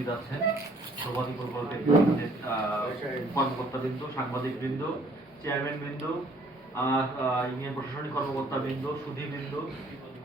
উপস্থিত আছেন। প্রবাদী প্রকল্পের কর্মকর্তা বৃন্দ সাংবাদিক বৃন্দ চেয়ারম্যান বৃন্দ ইউনিয়ন প্রশাসনিক কর্মকর্তা বৃন্দ সুধী বৃন্দ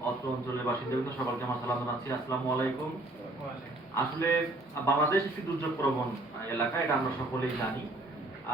অত্র অঞ্চলের বাসিন্দা বৃন্দ সবাইকে আমার সালাম জানাচ্ছি। আসসালামু আলাইকুম। আসলে বাংলাদেশ একটি দুর্যোগ প্রবণ এলাকা এটা আমরা সকলেই জানি।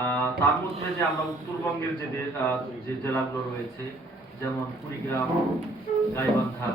আহ, তার মধ্যে যে আমরা উত্তরবঙ্গের যে যে জেলাগুলো রয়েছে যেমন কুড়িগ্রাম গাইবান্ধা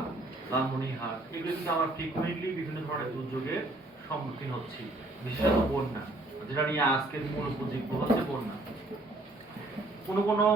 লালমনিরহাট এগুলো কিন্তু আমরা ফ্রিকুয়েন্টলি বিভিন্ন ধরনের দুর্যোগের সম্মুখীন হচ্ছি। বিশেষত বন্যা। যেটা নিয়ে আজকের মূল উপজীব্য হচ্ছে বন্যা। কোনো কোনো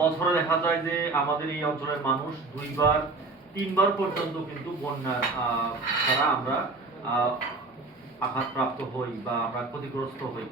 বছরে দেখা যায় যে আমাদের এই অঞ্চলের মানুষ দুইবার, তিনবার পর্যন্ত কিন্তু বন্যার দ্বারা আমরা আঘাতপ্রাপ্ত হই বা আমরা ক্ষতিগ্রস্ত হই।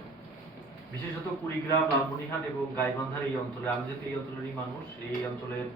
বিশেষত কুড়িগ্রাম, লালমনিরহাট এবং গাইবান্ধার এই অঞ্চলে। আমি যেহেতু এই অঞ্চলেরই মানুষ, এই অঞ্চলের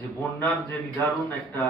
যে বন্যার যে নিদারুণ একটা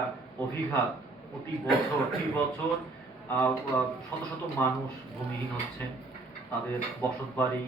অভিঘাত প্রতি বছর প্রতি বছর শত শত মানুষ ভূমিহীন হচ্ছে। তাদের বসত বাড়ি